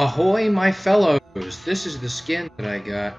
Ahoy, my fellows! This is the skin that I got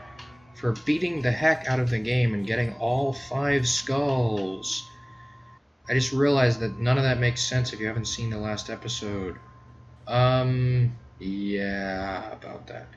for beating the heck out of the game and getting all five skulls. I just realized that none of that makes sense if you haven't seen the last episode. Um, yeah, about that.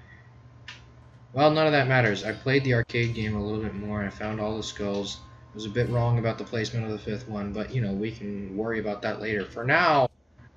Well, none of that matters. I played the arcade game a little bit more and I found all the skulls. I was a bit wrong about the placement of the fifth one, but you know, we can worry about that later. For now,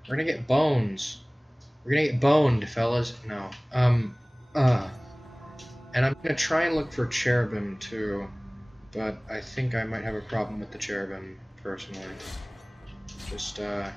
we're gonna get bones. We're gonna get boned, fellas. No. Um, uh. And I'm gonna try and look for cherubim too, but I think I might have a problem with the cherubim personally. Just, uh,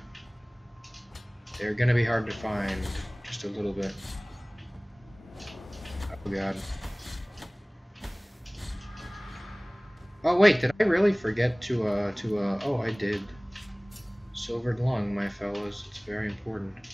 they're gonna be hard to find, just a little bit. Oh god. Oh wait, did I really forget to, uh, to, uh, oh I did. Silvered lung, my fellows, it's very important.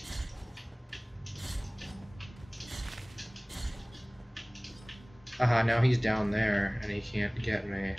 Haha, now he's down there, and he can't get me.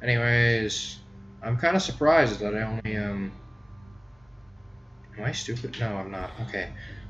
Anyways, I'm kind of surprised that I only, um... Am I stupid? No, I'm not. Okay.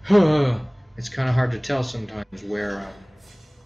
it's kind of hard to tell sometimes where, um...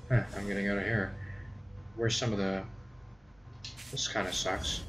Huh, I'm getting out of here. Where's some of the... This kind of sucks.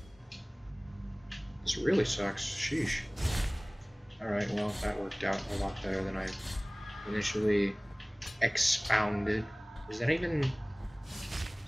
This really sucks. Sheesh. Alright, well, that worked out a lot better than I initially expounded. Is that even...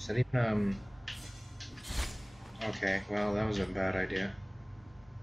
Is that even, um... Okay, well, that was a bad idea.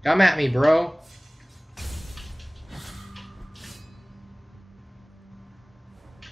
Come at me, bro!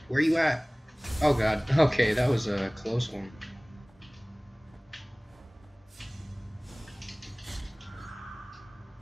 Where you at? Oh god, okay, that was a close one.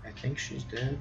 I think she's dead.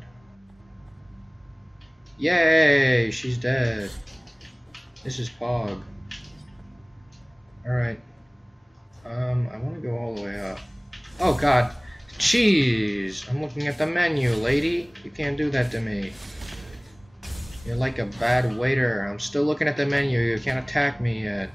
Yay, she's dead. This is Pog. Alright. Um, I want to go all the way up. Oh god. Cheese! I'm looking at the menu, lady. You can't do that to me. You're like a bad waiter. I'm still looking at the menu. You can't attack me yet.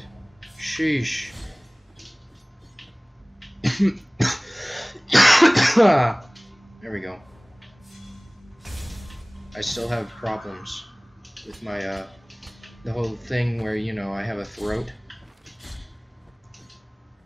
Sheesh. there we go. I still have problems with my, uh, the whole thing where, you know, I have a throat.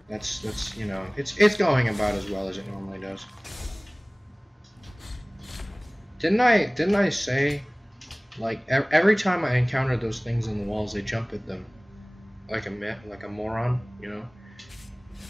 That's that's you know it's it's going about as well as it normally does. Didn't I didn't I say like every time I encounter those things in the walls, I jump at them like a like a moron, you know.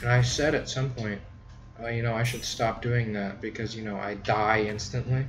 And I said at some point, uh, you know, I should stop doing that because you know I die instantly.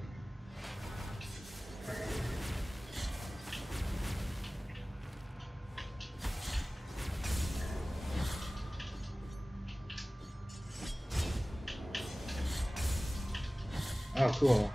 Cool.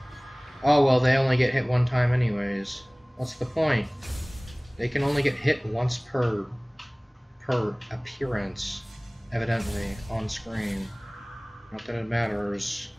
Oh, well, they only get hit one time anyways. What's the point? They can only get hit once per per appearance, evidently, on screen. Not that it matters.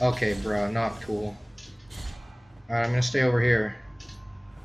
Okay, bro, not cool. Alright, I'm gonna stay over here.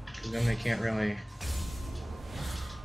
Because then they can't really...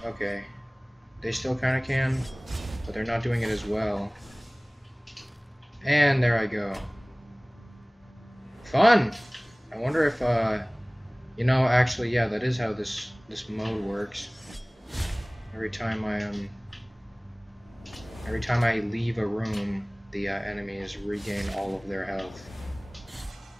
Okay. They still kinda can, but they're not doing it as well. And there I go. Fun! I wonder if, uh, you know, actually, yeah, that is how this, this mode works. Every time I, um, every time I leave a room, the uh, enemies regain all of their health.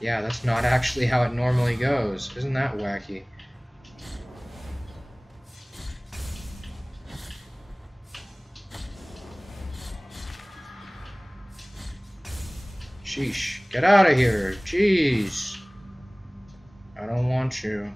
Yeah, that's not actually how it normally goes. Isn't that wacky? Sheesh. Get out of here. Jeez. I don't want you.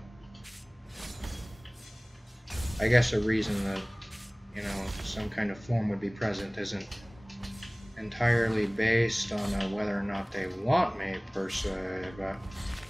I guess a reason that, you know, some kind of form would be present isn't entirely based on uh, whether or not they want me, per se, but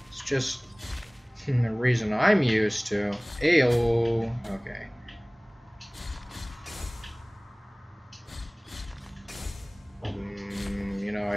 it's just the reason I'm used to. Ayo. Okay.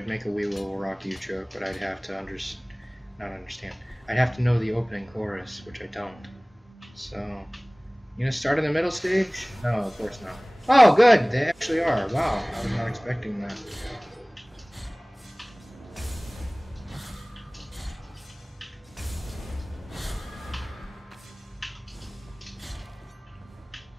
I'd make a wee little rock you joke, but I'd have to under not understand. I'd have to know the opening chorus, which I don't. So, you gonna start in the middle stage? No, of course not. Oh, good, they actually are. Wow, I was not expecting that.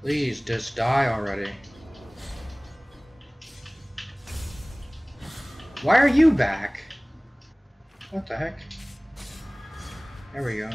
Please, just die already. Why are you back? What the heck? There we go.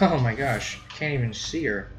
Oh my gosh, can't even see her.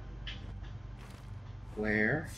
Where?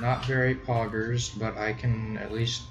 Not very poggers, but I can at least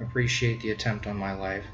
appreciate the attempt on my life.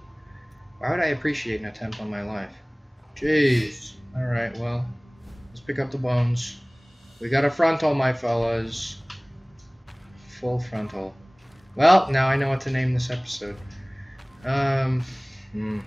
Why would I appreciate an attempt on my life? Jeez. Alright, well, let's pick up the bones. We got a frontal, my fellas. Full frontal. Well, now I know what to name this episode. Um, hmm.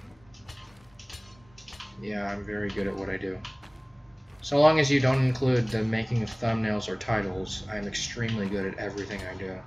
Yeah, I'm very good at what I do. So long as you don't include the making of thumbnails or titles, I'm extremely good at everything I do.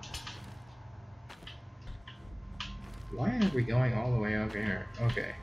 Why are we going all the way over here? Okay.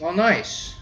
Well, nice.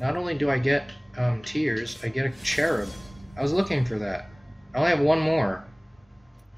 Not only do I get um, tears, I get a cherub. I was looking for that. I only have one more.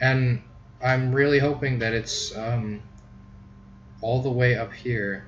And I'm really hoping that it's um, all the way up here.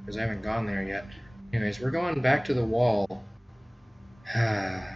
Because I haven't gone there yet. Anyways, we're going back to the wall. yeah.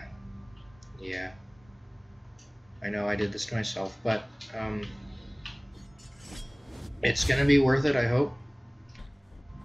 I know I did this to myself, but um, it's going to be worth it, I hope.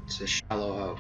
It's a shallow hope.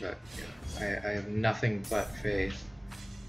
But, yeah, I, I have nothing but faith.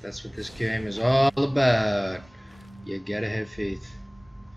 That's what this game is all about. You gotta have faith.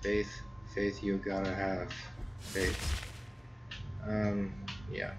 Faith, faith you gotta have. Faith. Um, yeah.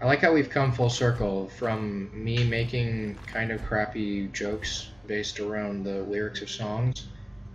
I like how we've come full circle from me making kind of crappy jokes based around the lyrics of songs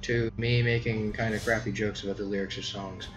to me making kind of crappy jokes about the lyrics of songs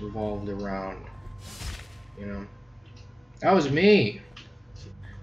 revolved around, you know. That was me.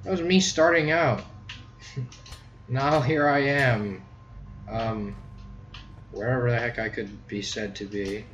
That was me starting out. now here I am, um, wherever the heck I could be said to be,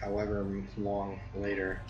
however long later,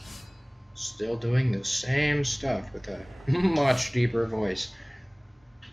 still doing the same stuff with a much deeper voice.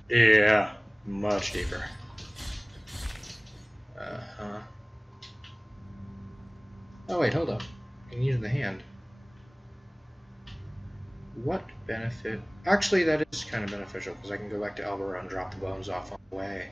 Yeah, much deeper. Uh-huh. Oh wait, hold up. I can use the hand. What benefit? Actually, that is kind of beneficial because I can go back to Albero and drop the bones off on the way.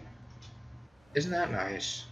Isn't that nice?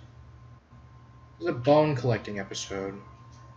This is a bone collecting episode.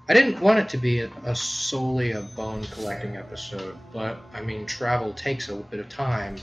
I didn't want it to be a, a, solely a bone collecting episode, but I mean, travel takes a bit of time,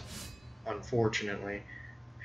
unfortunately.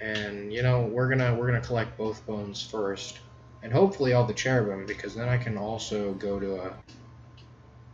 And you know, we're gonna we're gonna collect both bones first, and hopefully all the cherubim, because then I can also go to a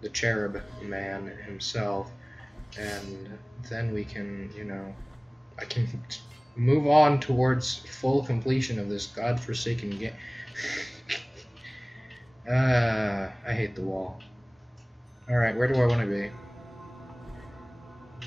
the cherub man himself and then we can, you know, I can move on towards full completion of this godforsaken game. uh, I hate the wall. Alright, where do I want to be?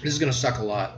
This is going to suck a lot.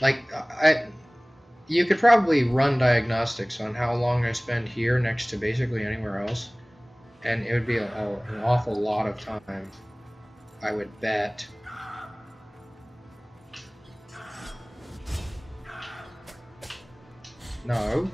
Like, I... You could probably run diagnostics on how long I spend here next to basically anywhere else. And it would be a, a, an awful lot of time. I would bet. No.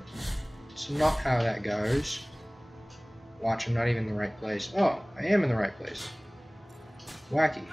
It's not how that goes. Watch, I'm not even in the right place. Oh, I am in the right place. Wacky.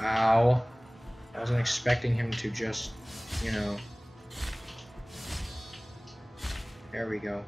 Ow. I wasn't expecting him to just, you know... There we go.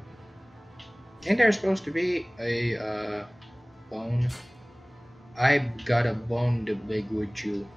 Ain't there supposed to be a, uh, bone I've got a bone to big with you.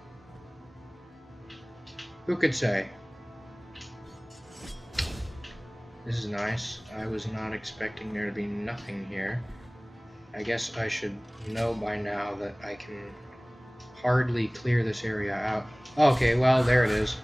Who could say? This is nice. I was not expecting there to be nothing here. I guess I should know by now that I can hardly clear this area out. Okay, well, there it is.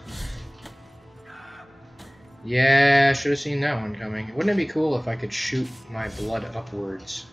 Yeah, should have seen that one coming. Wouldn't it be cool if I could shoot my blood upwards?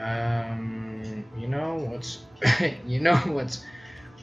Um, you know what's, you know what's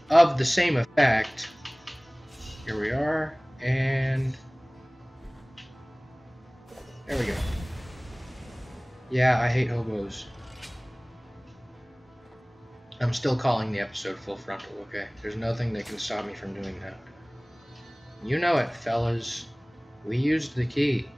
of the same effect. Here we are, and there we go. Yeah, I hate hobos. I'm still calling the episode Full Frontal, okay? There's nothing that can stop me from doing that. You know it, fellas. We used the key.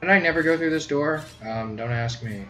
Did I never go through this door? Um, don't ask me.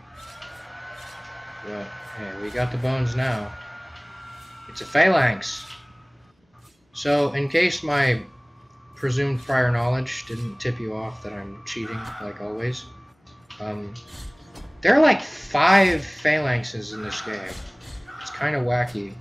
But, hey, we got the bones now. It's a phalanx. So, in case my presumed prior knowledge didn't tip you off that I'm cheating, like always, um, there are like five phalanxes in this game. It's kind of wacky.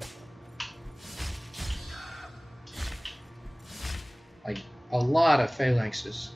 Like, a lot of phalanxes.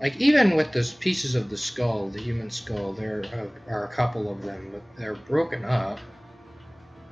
Like, even with the pieces of the skull, the human skull, there are a couple of them, but they're broken up.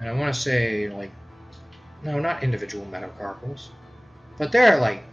And I want to say, like, no, not individual metacarpals, but there are, like,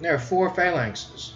there are four phalanxes.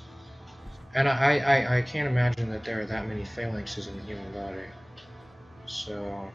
And I, I, I can't imagine that there are that many phalanxes in the human body. So,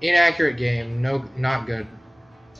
inaccurate game, no, not good.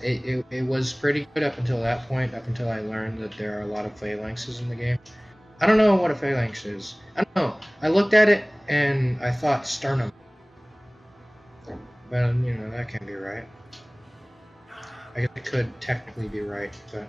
It, it, it was pretty good up until that point, up until I learned that there are a lot of phalanxes in the game. I don't know what a phalanx is. I don't know. I looked at it and I thought sternum. But, you know, that can't be right. I guess it could technically be right, but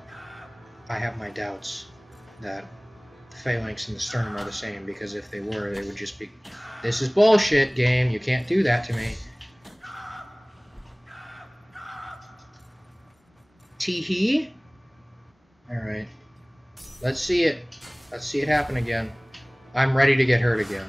I have my doubts that the phalanx and the sternum are the same, because if they were, they would just be, this is bullshit, game, you can't do that to me. Teehee? Alright. Let's see it. Let's see it happen again. I'm ready to get hurt again.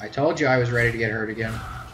I told you I was ready to get hurt again.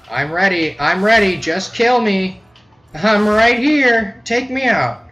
I'm ready. I'm ready. Just kill me. I'm right here. Take me out.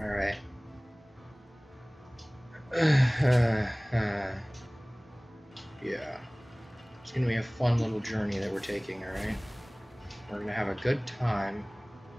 Alright. yeah. It's going to be a fun little journey that we're taking, alright? We're going to have a good time.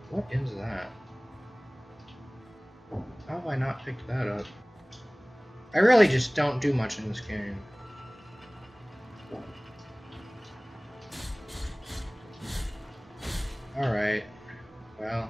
What is that? How have I not picked that up? I really just don't do much in this game. Alright. Well.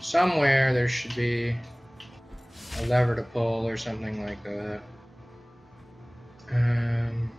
Somewhere there should be a lever to pull or something like that. Um,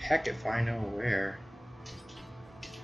heck if I know where.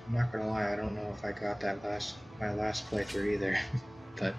I'm not gonna lie, I don't know if I got that last my last playthrough either, but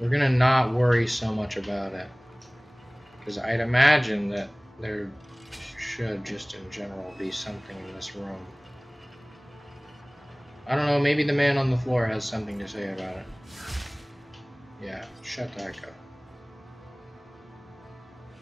we're gonna not worry so much about it because I'd imagine that there should just in general be something in this room. I don't know, maybe the man on the floor has something to say about it. Yeah, shut that up.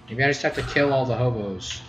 Maybe I just have to kill all the hobos.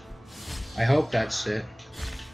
I hope that's it.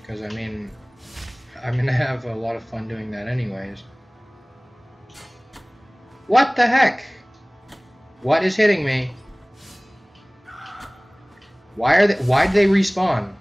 Because, I mean, I'm gonna have a lot of fun doing that anyways. What the heck? What is hitting me? Why are they? Why did they respawn?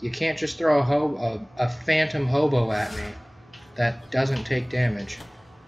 You can't just throw a, hobo, a, a phantom hobo at me that doesn't take damage.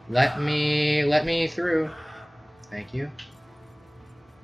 Let me let me through. Thank you.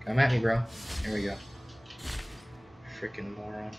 Come at me, bro. Here we go. Freaking moron.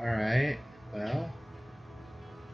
Alright, well.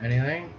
Anything?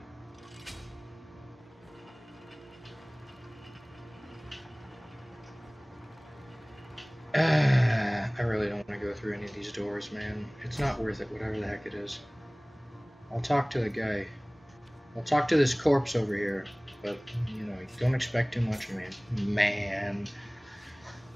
I really don't want to go through any of these doors, man. It's not worth it, whatever the heck it is. I'll talk to the guy. I'll talk to this corpse over here. But, you know, don't expect too much me. Man.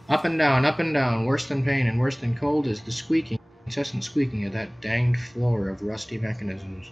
Up and down, up and down. Worse than pain and worse than cold is the squeaking, incessant squeaking of that danged floor of rusty mechanisms.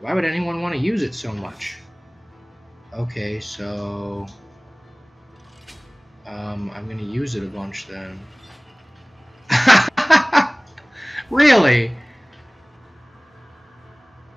Why would anyone want to use it so much? Okay, so... Um, I'm gonna use it a bunch then. really?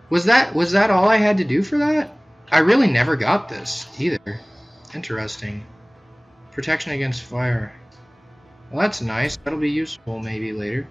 Was that was that all I had to do for that? I really never got this either. Interesting. Protection against fire. Well, that's nice. That'll be useful maybe later.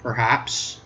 Perhaps.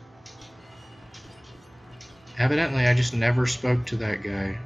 Evidently, I just never spoke to that guy.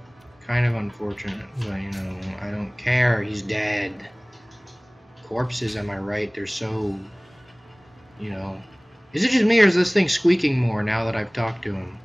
Kind of unfortunate, but you know, I don't care. He's dead corpses, am I right? They're so, you know... Is it just me or is this thing squeaking more now that I've talked to him?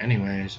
Anyways.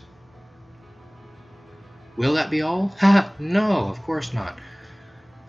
Will that be all? No, of course not.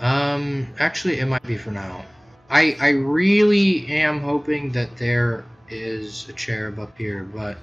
Um, actually, it might be for now. I, I really am hoping that there is a cherub up here, but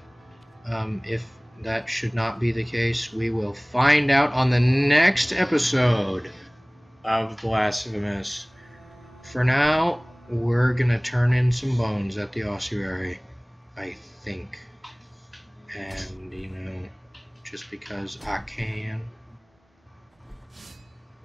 um, if that should not be the case. We will find out on the next episode of Blasphemous. For now, we're gonna turn in some bones at the ossuary, I think. And, you know, just because I can,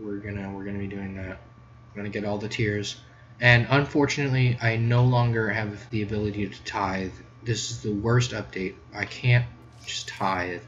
we're gonna we're gonna be doing that. I'm gonna get all the tears. And unfortunately, I no longer have the ability to tithe. This is the worst update. I can't just tithe.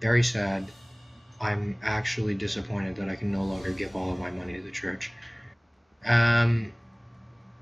Very sad. I'm actually disappointed that I can no longer give all of my money to the church. Um,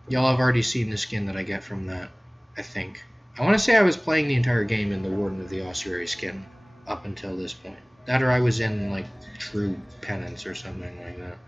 y'all have already seen the skin that I get from that, I think. I want to say I was playing the entire game in the Warden of the Ossuary skin up until this point. That or I was in, like, True Penance or something like that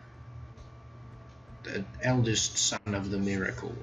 the eldest son of the miracle,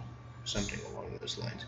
something along those lines.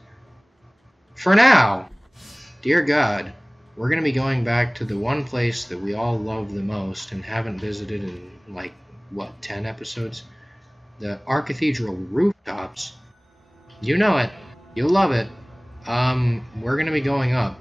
For now, dear God, we're going to be going back to the one place that we all love the most and haven't visited in like, what, 10 episodes? The Archcathedral rooftops. You know it. You'll love it. Um, we're going to be going up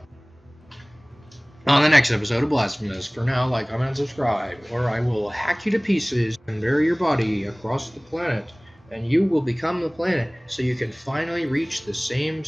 on the next episode of Blasphemous. For now, like, comment, and subscribe, or I will hack you to pieces and bury your body across the planet, and you will become the planet, so you can finally reach the same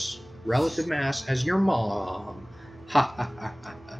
relative mass as your mom. Ha ha ha ha.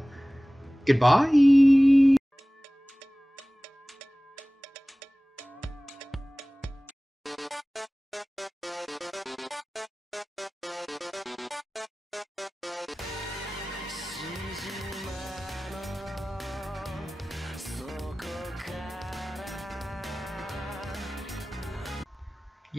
Goodbye.